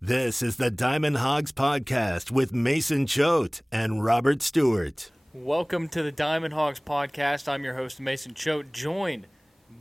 This is the Diamond Hawgs Podcast with Mason Choate and Robert Stewart. Welcome to the Diamond Hawgs Podcast. I'm your host, Mason Choate, joined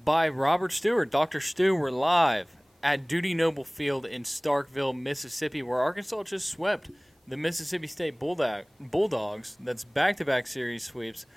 by Robert Stewart. Dr. Stu, we're live at Dudy Noble Field in Starkville, Mississippi, where Arkansas just swept the Mississippi State Bulldog, Bulldogs. That's back-to-back series sweeps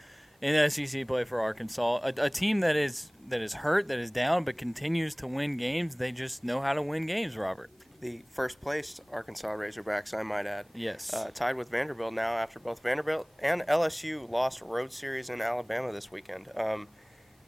in SEC play for Arkansas. A, a, team that is that is hurt, that is down, but continues to win games. They just know how to win games, Robert the first place Arkansas Razorbacks, I might add. Yes. Uh, tied with Vanderbilt now after both Vanderbilt and LSU lost road series in Alabama this weekend. Um,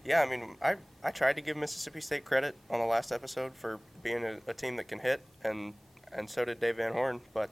yeah, I mean, I, I tried to give Mississippi State credit on the last episode for being a, a team that can hit, and and so did Dave Van Horn, but,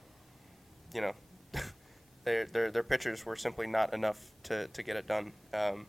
you know, their, their, their pitchers were simply not enough to, to get it done. Um,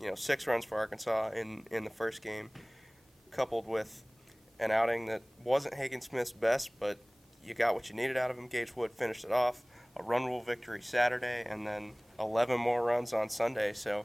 you know, six runs for Arkansas in, in the first game, coupled with an outing that wasn't Hagen Smith's best, but you got what you needed out of him. Gage Wood finished it off. A run rule victory Saturday, and then 11 more runs on Sunday. So,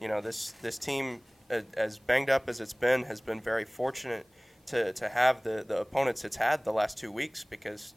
you know, this this team, as banged up as it's been, has been very fortunate to, to have the, the opponents it's had the last two weeks because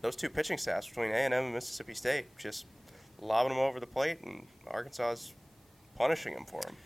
those two pitching staffs between A&M and Mississippi State just lobbing them over the plate, and Arkansas is punishing them for them.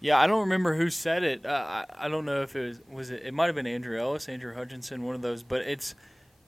Yeah, I don't remember who said it. Uh, I, I don't know if it was was it. It might have been Andrew Ellis, Andrew Hutchinson, one of those. But it's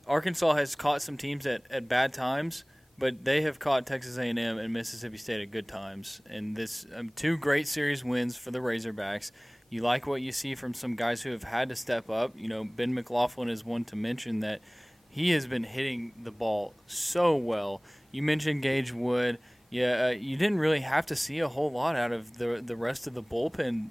Arkansas has caught some teams at, at bad times, but they have caught Texas A&M and Mississippi State at good times. And this um, two great series wins for the Razorbacks. You like what you see from some guys who have had to step up. You know, Ben McLaughlin is one to mention that he has been hitting the ball so well. You mentioned Gage Wood. Yeah, uh, you didn't really have to see a whole lot out of the the rest of the bullpen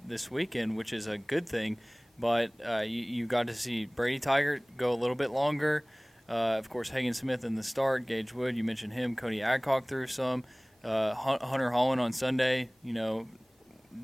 this weekend, which is a good thing. But uh, you, you got to see Brady Tiger go a little bit longer. Uh, of course, Hagen Smith in the start, Gage Wood, you mentioned him. Cody Adcock threw some. Uh, Hunter Hollan on Sunday, you know,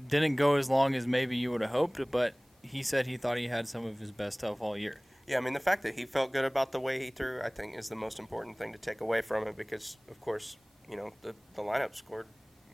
didn't go as long as maybe you would have hoped, but he said he thought he had some of his best stuff all year. Yeah, I mean the fact that he felt good about the way he threw, I think, is the most important thing to take away from it because, of course, you know, the, the lineup scored.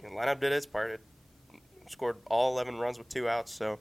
You know, lineup did its part. It scored all 11 runs with two outs. So,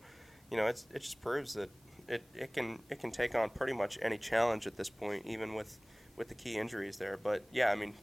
you know, it's, it just proves that it, it can it can take on pretty much any challenge at this point, even with with the key injuries there. But yeah, I mean,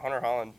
Hunter Hollan,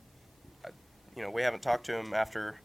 uh, you know, we haven't talked to him after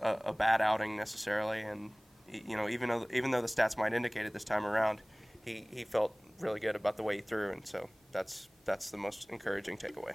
a, a bad outing necessarily, and you know, even though even though the stats might indicate it this time around, he, he felt really good about the way he threw, and so that's that's the most encouraging takeaway.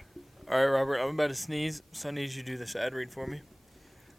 All right, Robert, I'm about to sneeze, so I need you to do this ad read for me.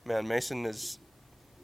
Man, Mason is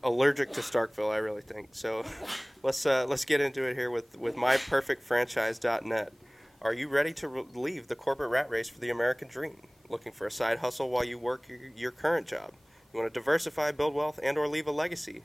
allergic to Starkville, I really think. So let's uh, let's get into it here with with myperfectfranchise.net. Are you ready to re- leave the corporate rat race for the American dream? Looking for a side hustle while you work your, your current job? You want to diversify, build wealth, and or leave a legacy?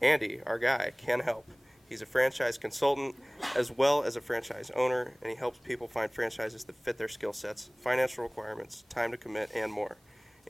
Andy, our guy, can help. He's a franchise consultant as well as a franchise owner, and he helps people find franchises that fit their skill sets, financial requirements, time to commit, and more.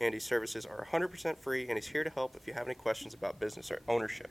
Andy's services are 100% free, and he's here to help if you have any questions about business or ownership.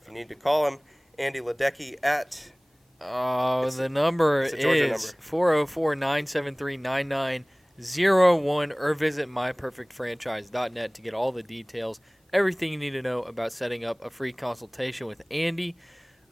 If you need to call him, Andy Luedecke at. Oh, the number is 404 973 9901 or visit myperfectfranchise.net to get all the details, everything you need to know about setting up a free consultation with Andy.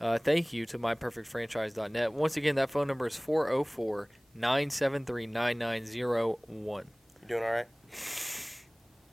Uh, thank you to myperfectfranchise.net. Once again, that phone number is 404 973 9901. You doing all right?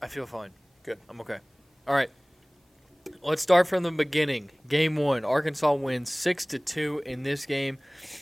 I feel fine. Good. I'm okay. All right. Let's start from the beginning. Game one, Arkansas wins six to two in this game.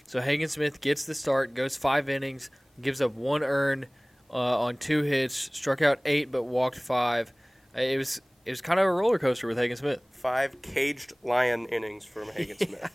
So Hagen Smith gets the start, goes five innings, gives up one earned uh, on two hits, struck out eight but walked five. It was it was kind of a roller coaster with Hagen Smith five caged lion innings from Hagen Smith.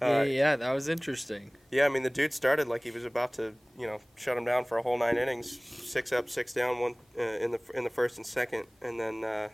Uh, yeah, that was interesting. Yeah, I mean the dude started like he was about to, you know, shut him down for a whole nine innings, six up, six down, one uh, in the in the first and second, and then uh,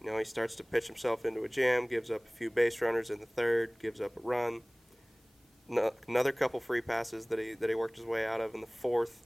you know he starts to pitch himself into a jam, gives up a few base runners in the third, gives up a run, no, another couple free passes that he that he worked his way out of in the fourth,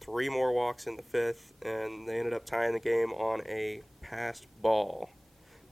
three more walks in the fifth, and they ended up tying the game on a passed ball.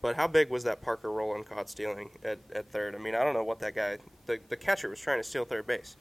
But how big was that Parker Rowland caught stealing at, at third? I mean, I don't know what that guy, the, the catcher was trying to steal third base.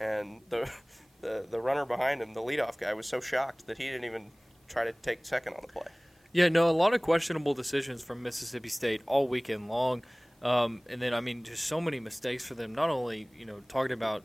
And the, the, the runner behind him, the leadoff guy, was so shocked that he didn't even try to take second on the play. Yeah, no, a lot of questionable decisions from Mississippi State all weekend long. Um, and then, I mean, just so many mistakes for them. Not only, you know, talking about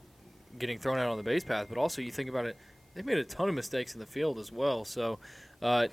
getting thrown out on the base path, but also you think about it, they made a ton of mistakes in the field as well. So, uh,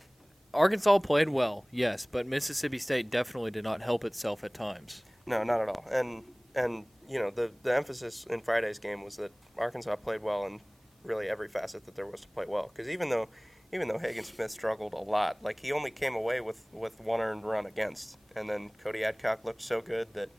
Arkansas played well, yes, but Mississippi State definitely did not help itself at times. No, not at all. And and you know the the emphasis in Friday's game was that Arkansas played well in really every facet that there was to play well. Because even though even though Hagen Smith struggled a lot, like he only came away with with one earned run against, and then Cody Adcock looked so good that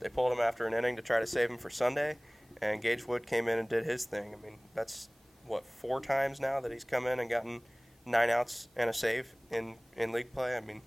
they pulled him after an inning to try to save him for Sunday, and Gage Wood came in and did his thing. I mean, that's what four times now that he's come in and gotten nine outs and a save in in league play. I mean,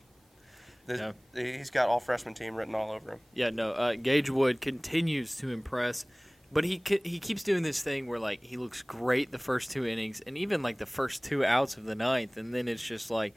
this, Yeah. he's got all freshman team written all over him. Yeah, no. Uh, Gage Wood continues to impress, but he he keeps doing this thing where like he looks great the first two innings, and even like the first two outs of the ninth, and then it's just like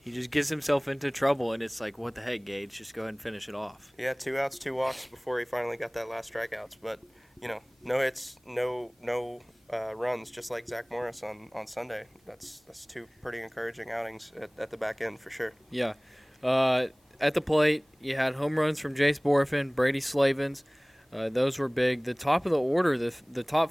he just gets himself into trouble, and it's like, what the heck, Gage? Just go ahead and finish it off. Yeah, two outs, two walks before he finally got that last strikeouts. But you know, no hits, no no uh, runs, just like Zach Morris on, on Sunday. That's that's two pretty encouraging outings at, at the back end for sure. Yeah. Uh, at the plate, you had home runs from Jace Bohrofen, Brady Slavens. Uh, those were big. The top of the order, the the top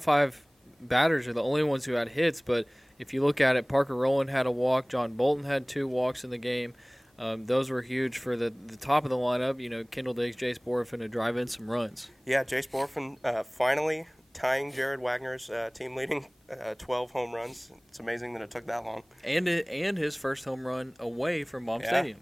five batters are the only ones who had hits. But if you look at it, Parker Rowland had a walk. John Bolton had two walks in the game. Um, those were huge for the, the top of the lineup. You know, Kendall Diggs, Jace Bohrofen to drive in some runs. Yeah, Jace Bohrofen uh, finally tying Jared Wagner's uh, team leading uh, 12 home runs. It's amazing that it took that long. And it, and his first home run away from Baum Yeah. Stadium,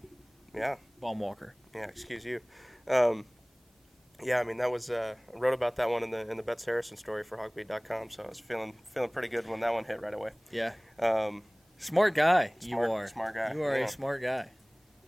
Yeah, Baum Walker. yeah. Excuse you. Um, yeah, I mean that was uh, I wrote about that one in the in the Bet Saracen story for HawgBeat.com, so I was feeling feeling pretty good when that one hit right away. Yeah. Um, Smart guy, Smart- you are. smart guy, You are yeah. a smart guy.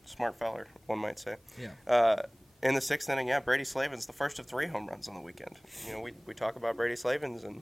smart feller, one might say. Yeah. Uh, in the sixth inning, yeah, Brady Slavens, the first of three home runs on the weekend. You know, we, we talk about Brady Slavens and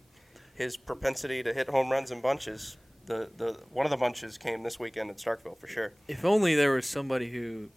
his propensity to hit home runs in bunches. The, the one of the bunches came this weekend at Starkville for sure. If only there was somebody who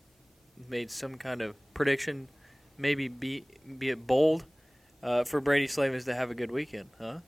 made some kind of prediction, maybe be be it bold, uh, for Brady Slavens to have a good weekend, huh?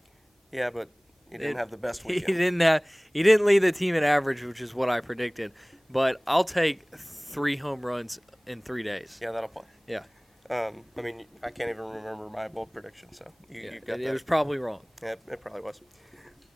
Yeah, but he didn't It- have the best weekend. He didn't have, he didn't lead the team in average, which is what I predicted. But I'll take three home runs in three days. Yeah, that'll play. Yeah. Um, I mean, I can't even remember my bold prediction, so you, Yeah, you got it, that. it was probably wrong. Yeah, it probably was.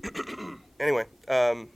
anyway, um,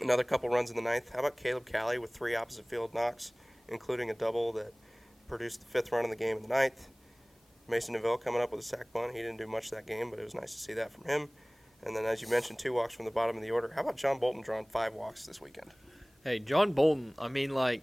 another couple runs in the ninth. How about Caleb Cali with three opposite field knocks, including a double that produced the fifth run in the game in the ninth? Mason Neville coming up with a sack bunt. He didn't do much that game, but it was nice to see that from him. And then, as you mentioned, two walks from the bottom of the order. How about John Bolton drawing five walks this weekend? Hey, John Bolton. I mean, like,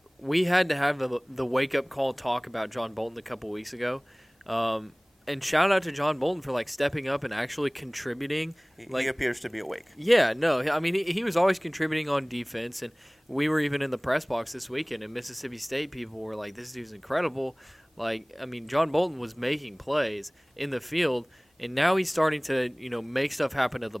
we had to have the, the wake up call talk about John Bolton a couple weeks ago. Um, and shout out to John Bolton for like stepping up and actually contributing. He, Like- he appears to be awake. Yeah, no, I mean he, he was always contributing on defense, and we were even in the press box this weekend. And Mississippi State people were like, "This dude's incredible." Like, I mean, John Bolton was making plays in the field, and now he's starting to you know make stuff happen at the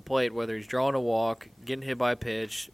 plate. Whether he's drawing a walk, getting hit by a pitch,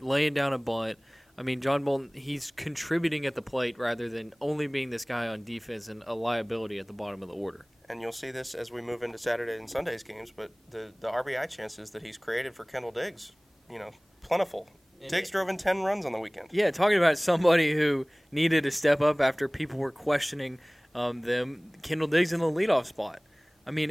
laying down a bunt. I mean, John Bolton, he's contributing at the plate rather than only being this guy on defense and a liability at the bottom of the order. and you'll see this as we move into Saturday and Sunday's games. But the the RBI chances that he's created for Kendall Diggs, you know, plentiful. And Diggs it- drove in ten runs on the weekend. Yeah, talking about somebody who needed to step up after people were questioning um, them. Kendall Diggs in the leadoff spot. I mean,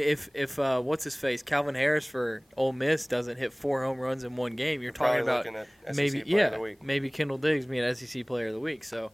if if uh, what's his face Calvin Harris for Ole Miss doesn't hit four home runs in one game, you're talking about maybe yeah of the week. maybe Kendall Diggs being SEC Player of the Week. So,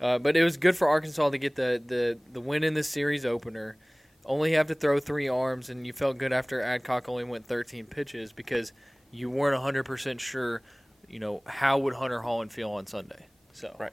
uh, but it was good for Arkansas to get the the the win in the series opener. Only have to throw three arms, and you felt good after Adcock only went 13 pitches because you weren't 100 percent sure, you know, how would Hunter Hollan feel on Sunday. So Right.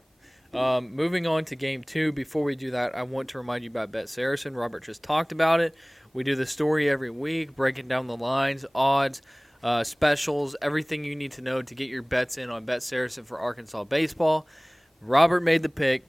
Um, moving on to game two. Before we do that, I want to remind you about Bet Saracen. Robert just talked about it. We do the story every week, breaking down the lines, odds, uh, specials, everything you need to know to get your bets in on Bet Saracen for Arkansas baseball. Robert made the pick.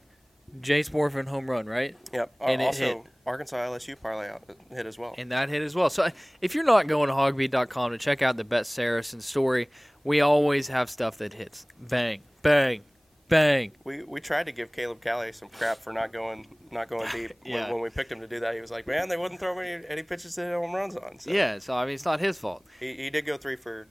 Jace Bohrofen home run, right? Yep. Uh, and it also, hit. Arkansas LSU parlay out uh, hit as well. And that hit as well. So uh, if you're not going to hawgbeat.com to check out the Bet Saracen story, we always have stuff that hits. Bang, bang, bang. we we tried to give Caleb Cali some crap for not going not going deep. Yeah. when, when we picked him to do that, he was like, "Man, they wouldn't throw any, any pitches to hit home runs on." So Yeah, so I mean, it's not his fault. he, he did go three for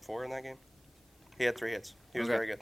four in that game. He had three hits. He was Okay. very good.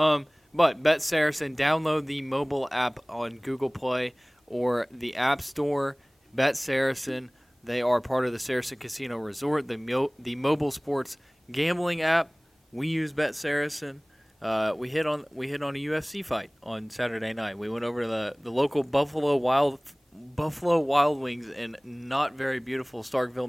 Um, but Bet Saracen, download the mobile app on Google Play or the App Store. Bet Saracen, They are part of the Saracen Casino Resort, the mo- the mobile sports gambling app. We use Bet Saracen. Uh, we hit on we hit on a UFC fight on Saturday night. We went over to the, the local Buffalo Wild Buffalo Wild Wings in not very beautiful Starkville,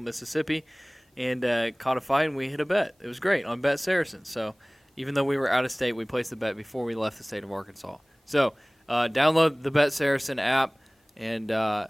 Mississippi, and uh, caught a fight. And we hit a bet. It was great on Bet Saracen. So even though we were out of state, we placed the bet before we left the state of Arkansas. So uh, download the Bet Saracen app and uh,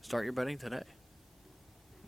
start your betting today.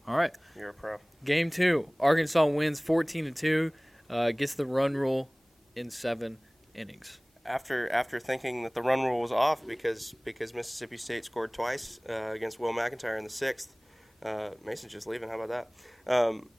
All right. You're a pro. Game two, Arkansas wins 14 to two, uh, gets the run rule in seven innings. After after thinking that the run rule was off because because Mississippi State scored twice uh, against Will McIntyre in the sixth, uh, Mason's just leaving. How about that? Um,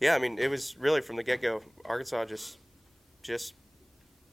yeah, I mean it was really from the get go. Arkansas just just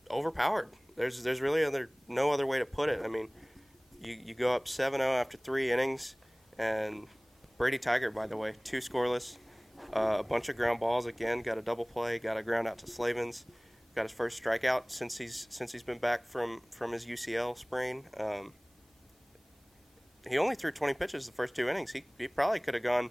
overpowered. There's there's really other no other way to put it. I mean, you you go up 7-0 after three innings, and Brady Tiger, by the way, two scoreless, uh, a bunch of ground balls again. Got a double play. Got a ground out to Slavens. Got his first strikeout since he's since he's been back from from his UCL sprain. Um, he only threw 20 pitches the first two innings. He, he probably could have gone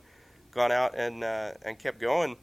gone out and uh, and kept going,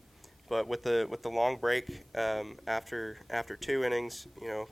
but with the with the long break um, after after two innings, you know,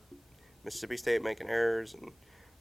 Mississippi State making errors and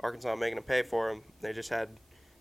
Arkansas making them pay for them. They just had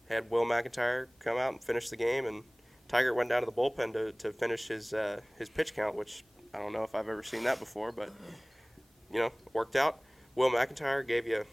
had Will McIntyre come out and finish the game, and Tiger went down to the bullpen to, to finish his uh, his pitch count, which I don't know if I've ever seen that before, but you know, worked out. Will McIntyre gave you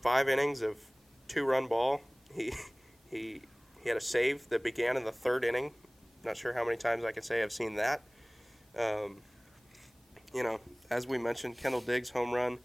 five innings of two run ball. He he he had a save that began in the third inning. Not sure how many times I can say I've seen that. Um, you know, as we mentioned, Kendall Diggs home run.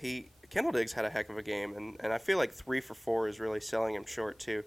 He Kendall Diggs had a heck of a game, and, and I feel like three for four is really selling him short too,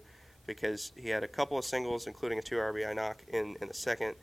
because he had a couple of singles, including a two RBI knock in, in the second.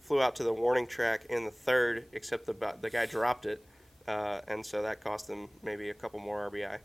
Flew out to the warning track in the third, except the the guy dropped it, uh, and so that cost them maybe a couple more RBI.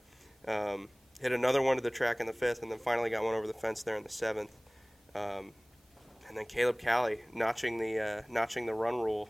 Um, hit another one to the track in the fifth, and then finally got one over the fence there in the seventh. Um, and then Caleb Cali notching the uh, notching the run rule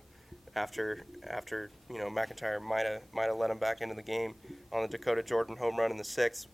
after after you know McIntyre might have might have let him back into the game on the Dakota Jordan home run in the sixth.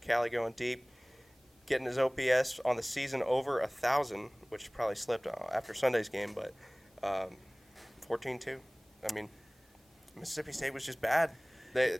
Cali going deep, getting his OPS on the season over a thousand, which probably slipped uh, after Sunday's game, but um, 14-2. I mean, Mississippi State was just bad. They,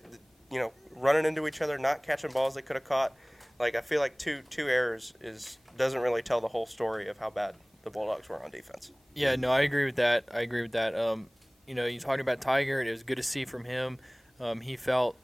you know, running into each other, not catching balls they could have caught. Like I feel like two two errors is doesn't really tell the whole story of how bad the Bulldogs were on defense. Yeah, no, I agree with that. I agree with that. Um, you know, you talking about Tiger, and it was good to see from him. Um, he felt,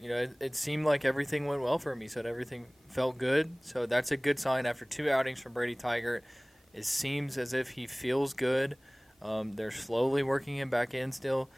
you know, it, it, seemed like everything went well for him. He said everything felt good, so that's a good sign after two outings from Brady Tiger. It seems as if he feels good. Um, they're slowly working him back in still.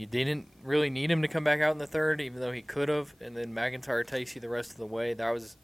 You didn't really need him to come back out in the third, even though he could have, and then McIntyre takes you the rest of the way. That was,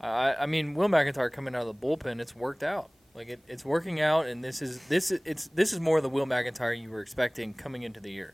I, I mean, Will McIntyre coming out of the bullpen, it's worked out. Like it, it's working out, and this is this is it's this is more the Will McIntyre you were expecting coming into the year.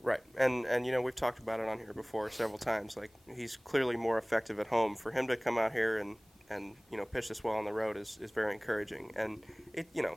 Right, and and you know we've talked about it on here before several times. Like he's clearly more effective at home. For him to come out here and and you know pitch this well on the road is, is very encouraging. And it you know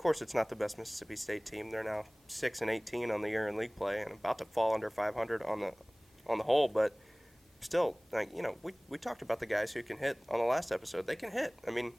course it's not the best Mississippi State team. They're now six and eighteen on the year in league play and about to fall under 500 on the on the whole. But still, like you know we we talked about the guys who can hit on the last episode. They can hit. I mean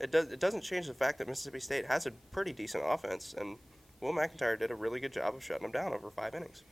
it does it doesn't change the fact that Mississippi State has a pretty decent offense, and Will McIntyre did a really good job of shutting them down over five innings.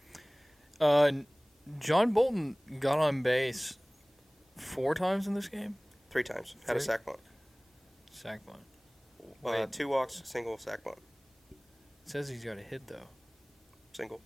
Uh, John Bolton got on base four times in this game. Three times. Had a sac bunt. Sac bunt. Uh, two walks, single, sac bunt. It says he's got a hit though. Single.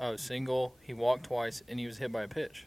Oh, single. He walked twice, and he was hit by a pitch.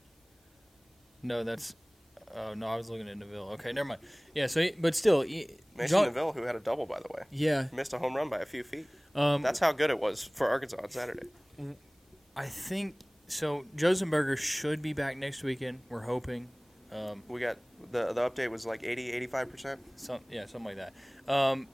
No, that's Oh no, I was looking at Neville. Okay, never mind. Yeah, so he, but still, he, Mason John, Neville, who had a double by the way, yeah, missed a home run by a few feet. Um, That's how good it was for Arkansas on Saturday. I think so. Josenberger should be back next weekend. We're hoping. Um, We got the the update was like 80, 85 percent. some yeah, something like that. Um,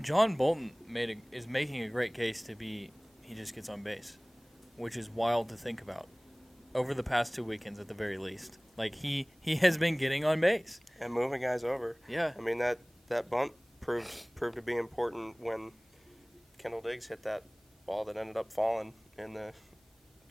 John Bolton made a, is making a great case to be. He just gets on base, which is wild to think about. Over the past two weekends, at the very least. Like he he has been getting on base and moving guys over. Yeah. I mean that that bunt proved proved to be important when Kendall Diggs hit that ball that ended up falling in the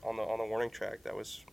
on the on the warning track. That was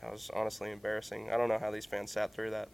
that was honestly embarrassing. I don't know how these fans sat through that.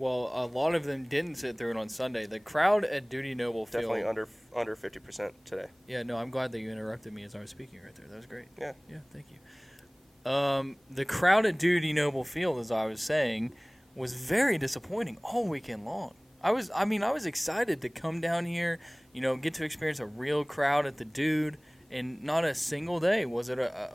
Well, a lot of them didn't sit through it on Sunday. The crowd at Dudy Noble Field. Definitely under under fifty percent today. Yeah, no, I'm glad that you interrupted me as I was speaking right there. That was great. Yeah. Yeah, thank you. Um, the crowd at Dudy Noble Field, as I was saying, was very disappointing all weekend long. I was, I mean, I was excited to come down here, you know, get to experience a real crowd at the Dude, and not a single day was it a,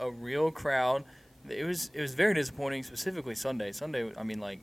a real crowd. It was, it was very disappointing, specifically Sunday. Sunday, I mean, like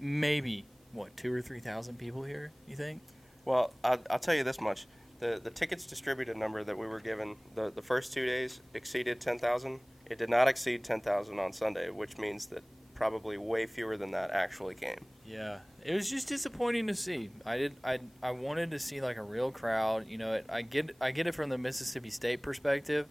maybe what two or three thousand people here. You think? Well, I'll, I'll tell you this much: the the tickets distributed number that we were given the the first two days exceeded ten thousand. It did not exceed ten thousand on Sunday, which means that probably way fewer than that actually came. Yeah, it was just disappointing to see. I did. I I wanted to see like a real crowd. You know, it, I get I get it from the Mississippi State perspective,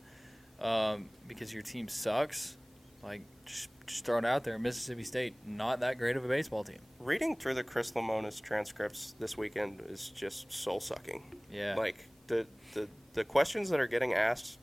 um, because your team sucks. Like just, just throw it out there. Mississippi State not that great of a baseball team. Reading through the Chris Lemonis's transcripts this weekend is just soul sucking. Yeah. Like the the the questions that are getting asked,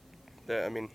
the, I mean,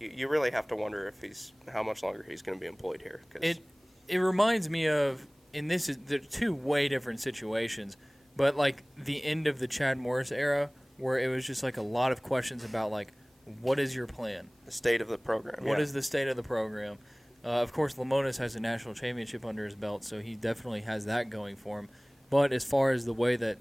you, you really have to wonder if he's how much longer he's going to be employed here. Cause It it reminds me of, and this is they're two way different situations, but like the end of the Chad Morris era, where it was just like a lot of questions about like, what is your plan? the state of the program. What yeah. is the state of the program? Uh, of course, Lemonis has a national championship under his belt, so he definitely has that going for him. But as far as the way that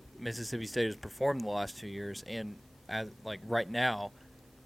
Mississippi State has performed the last two years, and as like right now,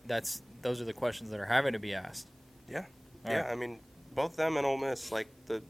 that's those are the questions that are having to be asked. Yeah, All yeah. right. I mean, both them and Ole Miss, like the,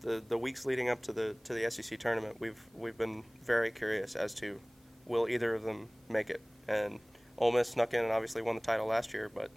the the weeks leading up to the to the SEC tournament, we've we've been very curious as to will either of them make it. And Ole Miss snuck in and obviously won the title last year, but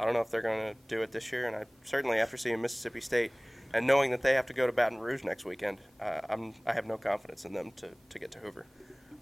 I don't know if they're going to do it this year. And I certainly, after seeing Mississippi State and knowing that they have to go to Baton Rouge next weekend, uh, I'm I have no confidence in them to to get to Hoover.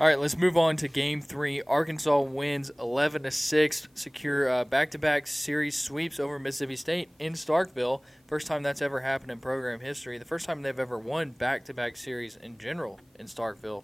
All right, let's move on to Game Three. Arkansas wins eleven to six, secure uh, back-to-back series sweeps over Mississippi State in Starkville. First time that's ever happened in program history. The first time they've ever won back-to-back series in general in Starkville.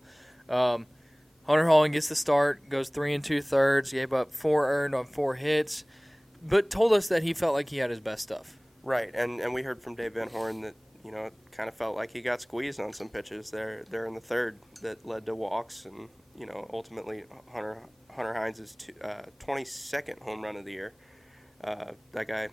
Um, Hunter Hollan gets the start, goes three and two thirds, gave up four earned on four hits, but told us that he felt like he had his best stuff. Right, and and we heard from Dave Van Horn that you know it kind of felt like he got squeezed on some pitches there there in the third that led to walks, and you know ultimately Hunter Hunter Hines' twenty second home run of the year. Uh, that guy,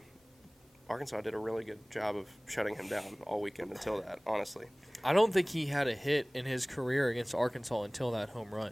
Arkansas did a really good job of shutting him down all weekend until that. Honestly, I don't think he had a hit in his career against Arkansas until that home run.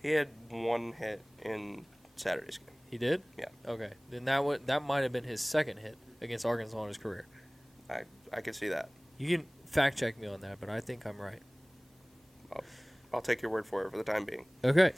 he had one hit in Saturday's game. He did? Yeah. Okay. Then that would that might have been his second hit against Arkansas in his career. I I could see that. You can fact check me on that, but I think I'm right. I'll take your word for it for the time being. Okay.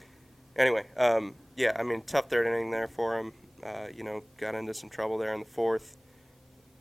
anyway, um, yeah, I mean, tough third inning there for him. Uh, you know, got into some trouble there in the fourth.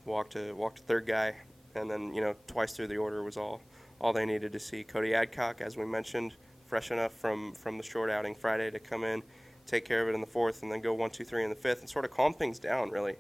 Walked to walked to third guy, and then you know twice through the order was all all they needed to see. Cody Adcock, as we mentioned, fresh enough from from the short outing Friday to come in, take care of it in the fourth, and then go one two three in the fifth, and sort of calm things down really.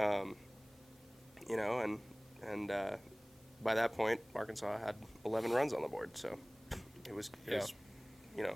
Um, you know, and and uh, by that point, Arkansas had 11 runs on the board, so it was it Yeah. was you know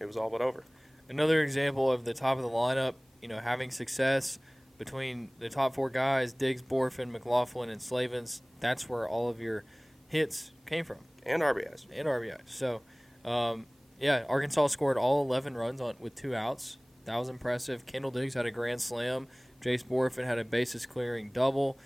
it was all but over. Another example of the top of the lineup, you know, having success between the top four guys, Diggs, Bohrofen, McLaughlin, and Slavens. That's where all of your hits came from. and RBIs. and RBIs. So, um, yeah, Arkansas scored all 11 runs on with two outs. That was impressive. Kendall Diggs had a grand slam. Jace Bohrofen had a bases clearing double.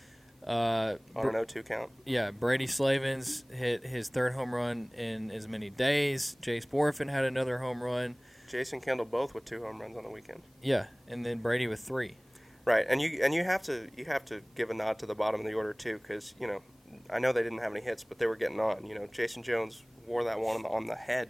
Uh, on an 0-2 count. yeah, Brady Slavens hit his third home run in as many days. Jace Bohrofen had another home run. Jason Kendall both with two home runs on the weekend. Yeah, and then Brady with three. Right, and you and you have to you have to give a nod to the bottom of the order too, because you know I know they didn't have any hits, but they were getting on. You know, Jayson Jones wore that one on the, on the head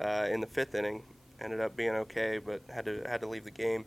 uh, in the fifth inning. Ended up being okay, but had to had to leave the game.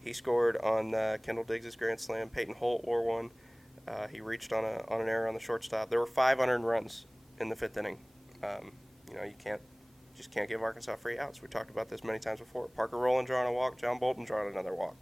He scored on uh, Kendall Diggs' grand slam. Peyton Holt wore one. Uh, he reached on a on an error on the shortstop. There were five unearned runs in the fifth inning. Um, you know, you can't just can't give Arkansas free outs. We talked about this many times before. Parker Rowland drawing a walk. John Bolton drawing another walk.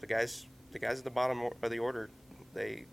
The guys, the guys at the bottom of the order, they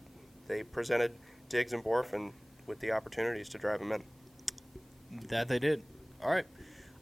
they presented Diggs and Bohrofen with the opportunities to drive them in. That they did. All right.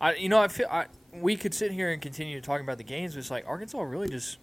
I you know I feel I we could sit here and continue talking about the games, but it's like Arkansas really just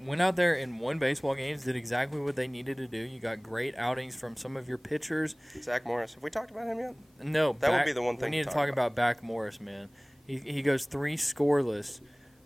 went out there and won baseball games, did exactly what they needed to do. You got great outings from some of your pitchers. Zach Morris. Have we talked about him yet? No, That would be the one thing we need to talk talk about. Zach Morris, man. He he goes three scoreless.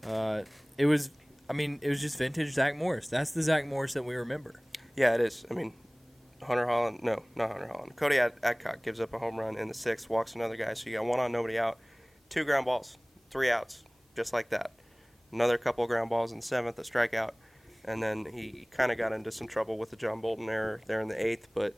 Uh, it was, I mean, it was just vintage Zach Morris. That's the Zach Morris that we remember. Yeah, it is. I mean, Hunter Hollan. No, not Hunter Hollan. Cody Ad- Adcock gives up a home run in the sixth, walks another guy. So you got one on, nobody out, two ground balls, three outs, just like that. Another couple of ground balls in the seventh, a strikeout, and then he kind of got into some trouble with the John Bolton error there in the eighth. But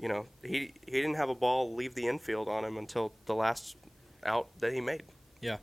you know, he he didn't have a ball leave the infield on him until the last out that he made. Yeah.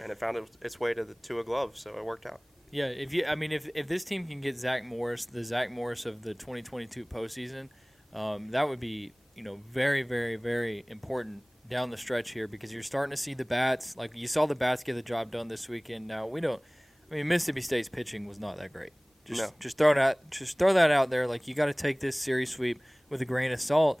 And it found its- its way to the to a glove, so it worked out. Yeah, if you, I mean, if if this team can get Zach Morris, the Zach Morris of the 2022 postseason, um, that would be you know very, very, very important down the stretch here because you're starting to see the bats. Like you saw the bats get the job done this weekend. Now we don't. I mean, Mississippi State's pitching was not that great. Just No. just throw that just throw that out there. Like you got to take this series sweep with a grain of salt,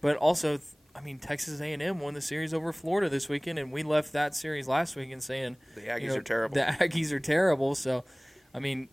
but also. I mean, Texas A&M won the series over Florida this weekend, and we left that series last weekend saying The Aggies you know, are terrible. The Aggies are terrible. So, I mean,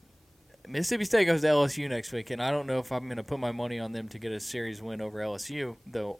Mississippi State goes to LSU next week, and I don't know if I'm going to put my money on them to get a series win over LSU. Though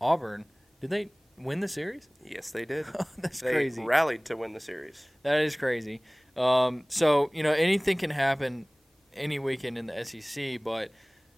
Auburn, did they win the series? yes, they did. That's they crazy. rallied to win the series. That is crazy. Um, so you know anything can happen any weekend in the SEC, but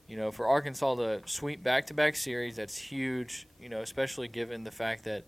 you know for Arkansas to sweep back-to-back series, that's huge. You know, especially given the fact that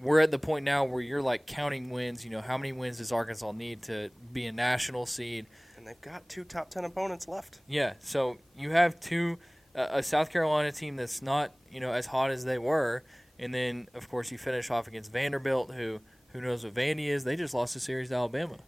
we're at the point now where you're like counting wins. You know, how many wins does Arkansas need to be a national seed? And they've got two top ten opponents left. Yeah, so you have two uh, a South Carolina team that's not you know as hot as they were, and then of course you finish off against Vanderbilt, who who knows what Vandy is? They just lost a series to Alabama.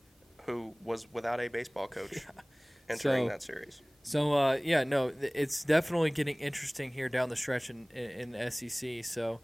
who was without a baseball coach entering So- that series. So uh, yeah, no, it's definitely getting interesting here down the stretch in in, in SEC. So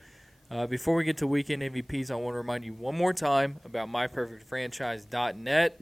uh, before we get to weekend MVPs, I want to remind you one more time about myperfectfranchise.net.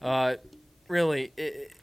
Uh, really,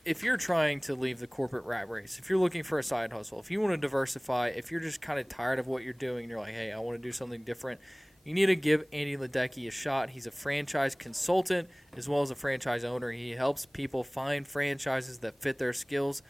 if you're trying to leave the corporate rat race, if you're looking for a side hustle, if you want to diversify, if you're just kind of tired of what you're doing, you're like, hey, I want to do something different. You need to give Andy Luedecke a shot. He's a franchise consultant as well as a franchise owner. He helps people find franchises that fit their skills,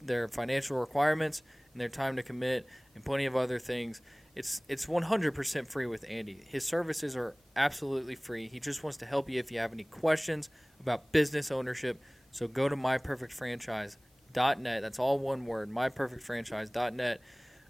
their financial requirements, and their time to commit, and plenty of other things. It's it's 100% free with Andy. His services are absolutely free. He just wants to help you if you have any questions about business ownership. So go to myperfectfranchise.net. That's all one word, myperfectfranchise.net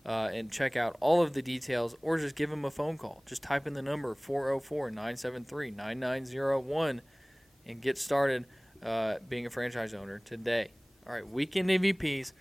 uh, and check out all of the details or just give them a phone call. Just type in the number 404 973 9901 and get started uh, being a franchise owner today. All right, weekend MVPs.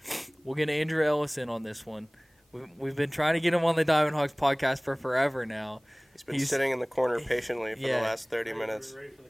We'll get Andrew Ellison on this one. We've, we've been trying to get him on the Diamond Hawgs podcast for forever now. He's been He's- sitting in the corner patiently for Yeah. the last 30 minutes. Ready the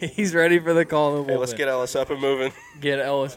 the He's ready for the call of the Hey, let's get Ellis up and moving. Get Ellis.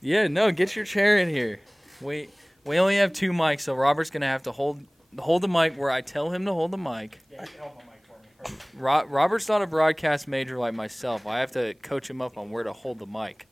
Yeah, no, get your chair in here. We we only have two mics, so Robert's gonna have to hold hold the mic where I tell him to hold the mic. Yeah, you can hold mic for me. Perfect. Ro- Robert's not a broadcast major like myself. I have to coach him up on where to hold the mic.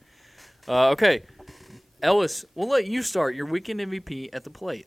Uh, okay, Ellis, we'll let you start your weekend MVP at the plate.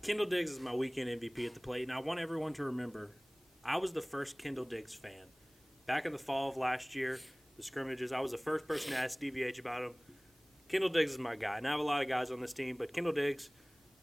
Kendall Diggs is my weekend MVP at the plate, and I want everyone to remember I was the first Kendall Diggs fan. Back in the fall of last year, the scrimmages, I was the first person to ask DVH about him. Kendall Diggs is my guy. And I have a lot of guys on this team, but Kendall Diggs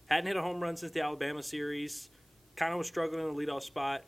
hadn't hit a home run since the Alabama series. Kind of was struggling in the leadoff spot.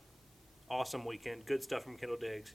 Awesome weekend. Good stuff from Kendall Diggs.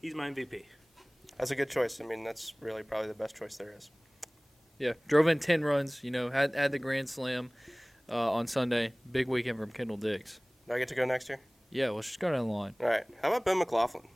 He's my MVP. That's a good choice. I mean, that's really probably the best choice there is. Yeah, drove in ten runs. You know, had had the grand slam uh, on Sunday. Big weekend from Kendall Diggs. Do I get to go next year? Yeah, let's just go down the line. All right. How about Ben McLaughlin?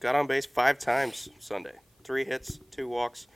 Got on base five times Sunday. Three hits, two walks.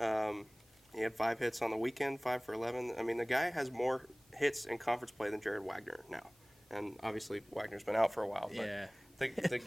Um, he had five hits on the weekend, five for 11. I mean, the guy has more hits in conference play than Jared Wagner now. And obviously, Wagner's been out for a while. But Yeah, the,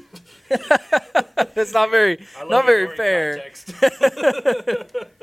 the, it's not very not very fair.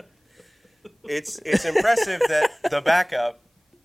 it's it's impressive that the backup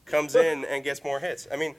comes in and gets more hits. I mean,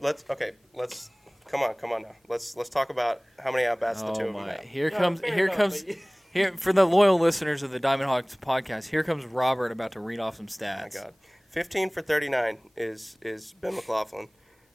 let's okay, let's come on, come on now. Let's let's talk about how many at bats the two Oh of them my! have. Here No, comes here enough, comes here for the loyal listeners of the Diamond Hawgs podcast. Here comes Robert about to read off some Oh my stats. God, 15 for 39 is is Ben McLaughlin.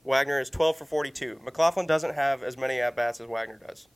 Wagner is 12 for 42. McLaughlin doesn't have as many at bats as Wagner does.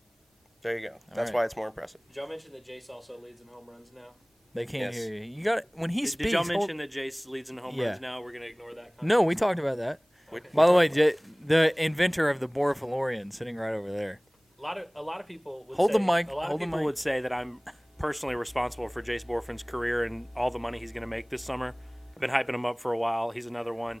There you go. That's right. why it's more impressive. Did y'all mention that Jace also leads in home runs now? They can't Yes. hear you. You got when he Did, speaks. did y'all hold- mention that Jace leads in home Yeah. runs now? We're gonna ignore that. no, we talked about that. We- By the way, J- the inventor of the Borifalorian sitting right over there. A lot of a lot of people would Hold say, the mic, A lot hold of people would say that I'm personally responsible for Jace Bohrofen's career and all the money he's going to make this summer. I've been hyping him up for a while. He's another one.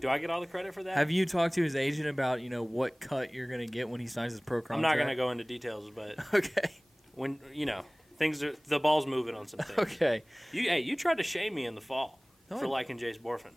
Do I get all the credit for that? Have you talked to his agent about you know what cut you're going to get when he signs his pro contract? I'm not going to go into details, but Okay. when you know things are the ball's moving on some things. Okay. You hey, you tried to shame me in the fall No, for liking Jace Bohrofen.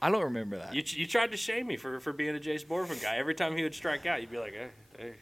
I don't remember that. You, you tried to shame me for, for being a Jace Bohrofen guy. Every time he would strike out, you'd be like, hey, hey.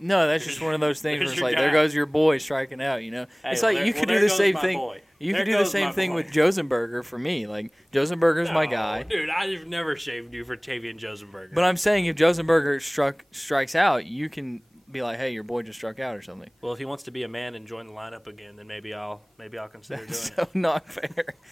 no, that's just one of those things where it's like there goes your boy striking out. You know, Hey, it's well, like you could there do the same thing. boy. You There could do the same thing boy. with Josenberger for me. Like Josenberger's my guy. dude. I've never shamed you for Tavian Josenberger. But I'm saying if Josenberger struck strikes out, you can be like, hey, your boy just struck out or something. Well, if he wants to be a man and join the lineup again, then maybe I'll maybe I'll consider doing it. so not fair.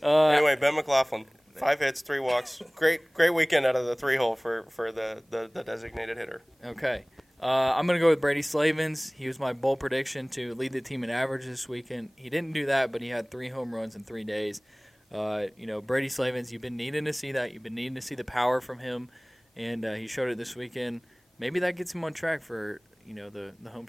Uh, anyway, Ben McLaughlin, five hits, three walks. Great, great weekend out of the three hole for for the, the, the designated hitter. Okay. Uh, I'm going to go with Brady Slavens. He was my bold prediction to lead the team in average this weekend. He didn't do that, but he had three home runs in three days. Uh, you know, Brady Slavens, you've been needing to see that. You've been needing to see the power from him, and uh, he showed it this weekend. Maybe that gets him on track for, you know, the, the home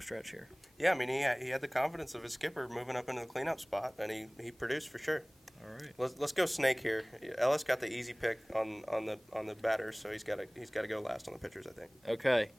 stretch here. Yeah, I mean he had, he had the confidence of his skipper moving up into the cleanup spot, and he, he produced for sure. All right. Let's, let's go snake here. Ellis got the easy pick on, on the on the batters, so he's got to he's got to go last on the pitchers, I think. Okay.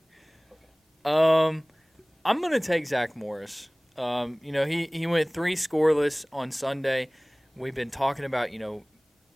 Um, I'm gonna take Zach Morris. Um, you know, he he went three scoreless on Sunday. We've been talking about, you know,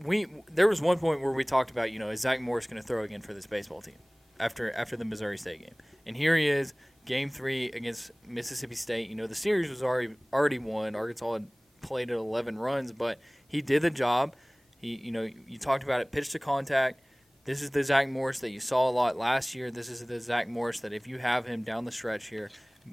we there was one point where we talked about, you know, is Zach Morris going to throw again for this baseball team after after the Missouri State game, and here he is, game three against Mississippi State. You know, the series was already already won. Arkansas had played at 11 runs, but he did the job. He, you know, you talked about it, pitch to contact. This is the Zach Morris that you saw a lot last year. This is the Zach Morris that if you have him down the stretch here,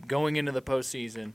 going into the postseason,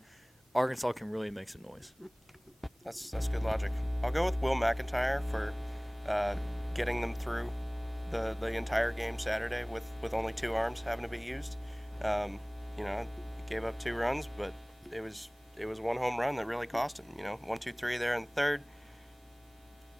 Arkansas can really make some noise. That's that's good logic. I'll go with Will McIntyre for uh, getting them through the the entire game Saturday with, with only two arms having to be used. Um, you know, gave up two runs, but it was it was one home run that really cost him. You know, one, two, three there in the third.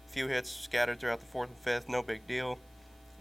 Few hits scattered throughout the fourth and fifth, no big deal.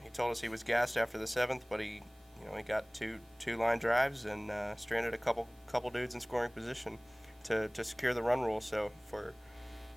He told us he was gassed after the seventh, but he, you know, he got two two line drives and uh, stranded a couple couple dudes in scoring position to, to secure the run rule. So for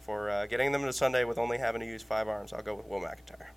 for uh, getting them to Sunday with only having to use five arms, I'll go with Will McIntyre.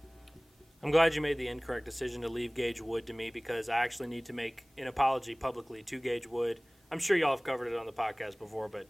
I'm glad you made the incorrect decision to leave Gage Wood to me because I actually need to make an apology publicly to Gage Wood. I'm sure y'all have covered it on the podcast before, but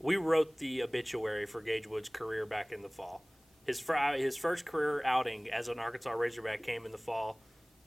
we wrote the obituary for Gage Wood's career back in the fall. His fr- his first career outing as an Arkansas Razorback came in the fall.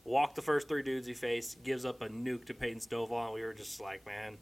Walked the first three dudes he faced, gives up a nuke to Peyton Stovall, and we were just like, man,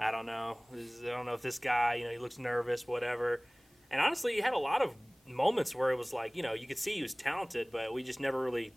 I don't know. I don't know if this guy, you know, he looks nervous, whatever. And honestly, he had a lot of moments where it was like, you know, you could see he was talented, but we just never really.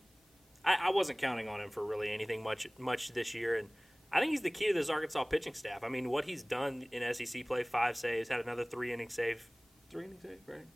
I, I wasn't counting on him for really anything much much this year, and I think he's the key to this Arkansas pitching staff. I mean, what he's done in SEC play, five saves, had another three inning save, three inning save, right?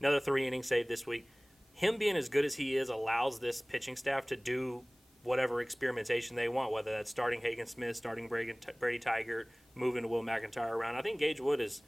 Another three inning save this week. Him being as good as he is allows this pitching staff to do whatever experimentation they want, whether that's starting Hagen Smith, starting Brady, Brady Tiger, moving to Will McIntyre around. I think Gage Wood has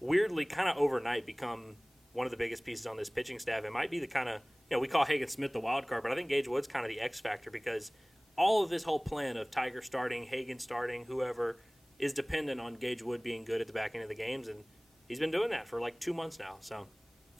weirdly kind of overnight become one of the biggest pieces on this pitching staff. It might be the kind of you know we call Hagen Smith the wild card, but I think Gage Wood's kind of the X factor because all of this whole plan of Tiger starting, Hagen starting, whoever is dependent on Gage Wood being good at the back end of the games, and he's been doing that for like two months now. So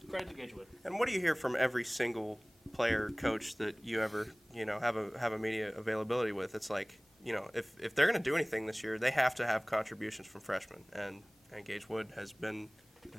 credit to Gage Wood. And what do you hear from every single player, coach that you ever, you know, have a have a media availability with? It's like, you know, if if they're going to do anything this year, they have to have contributions from freshmen, and and Gage Wood has been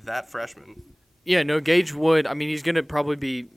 that freshman. Yeah, no, Gage Wood. I mean, he's going to probably be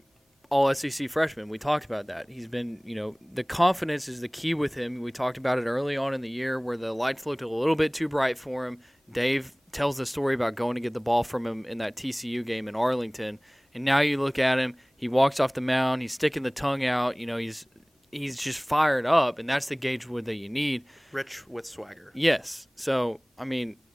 all SEC freshman. We talked about that. He's been, you know, the confidence is the key with him. We talked about it early on in the year where the lights looked a little bit too bright for him. Dave tells the story about going to get the ball from him in that TCU game in Arlington, and now you look at him. He walks off the mound. He's sticking the tongue out. You know, he's he's just fired up, and that's the Gage Wood that you need. Rich with swagger. Yes. So, I mean,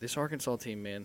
this Arkansas team, man,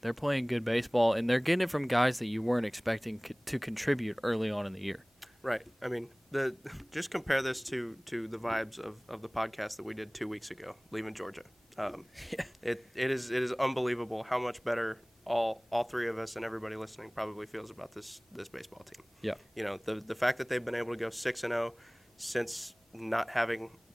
they're playing good baseball, and they're getting it from guys that you weren't expecting co- to contribute early on in the year. Right. I mean, the just compare this to to the vibes of, of the podcast that we did two weeks ago, leaving Georgia. Um, Yeah. It it is it is unbelievable how much better all all three of us and everybody listening probably feels about this this baseball team. Yeah. You know, the the fact that they've been able to go six and zero since not having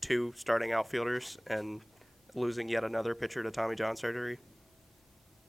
two starting outfielders and losing yet another pitcher to Tommy John surgery,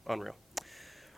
unreal.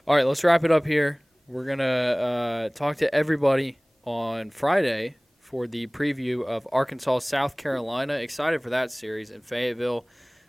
All right, let's wrap it up here. We're gonna uh, talk to everybody on Friday for the preview of Arkansas South Carolina. Excited for that series in Fayetteville.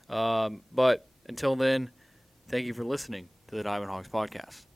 Um, but until then, thank you for listening to the Diamond Hawgs podcast.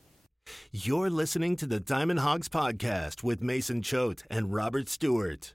You're listening to the Diamond Hawgs Podcast with Mason Choate and Robert Stewart.